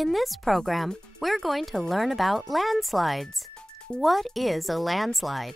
In this program, we're going to learn about landslides. What is a landslide?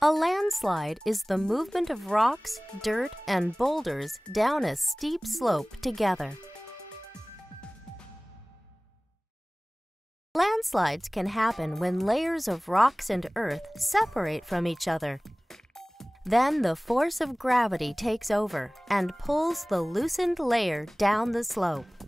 A landslide is the movement of rocks, dirt, and boulders down a steep slope together. Landslides can happen when layers of rocks and earth separate from each other. Then the force of gravity takes over and pulls the loosened layer down the slope.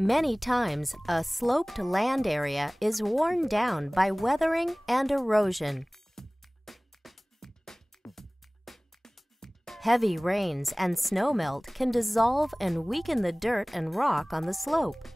Many times, a sloped land area is worn down by weathering and erosion. Heavy rains and snowmelt can dissolve and weaken the dirt and rock on the slope.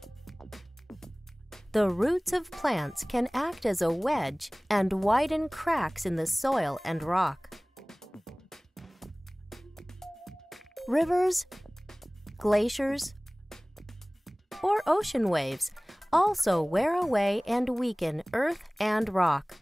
The roots of plants can act as a wedge and widen cracks in the soil and rock. Rivers, glaciers, or ocean waves also wear away and weaken earth and rock.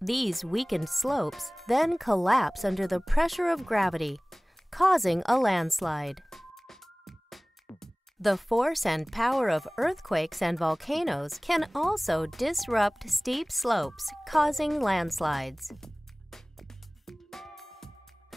These weakened slopes then collapse under the pressure of gravity, causing a landslide. The force and power of earthquakes and volcanoes can also disrupt steep slopes, causing landslides.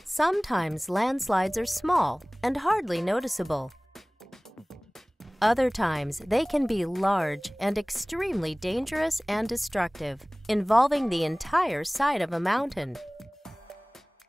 Sometimes landslides are small and hardly noticeable. Other times, they can be large and extremely dangerous and destructive, involving the entire side of a mountain.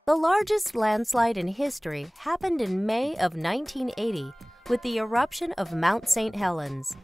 The largest landslide in history happened in May of 1980 with the eruption of Mount St. Helens.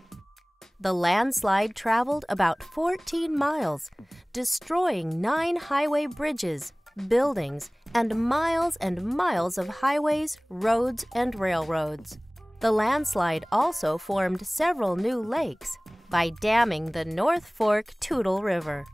The landslide traveled about 14 miles, destroying nine highway bridges, buildings, and miles and miles of highways, roads, and railroads. The landslide also formed several new lakes by damming the North Fork Toutle River.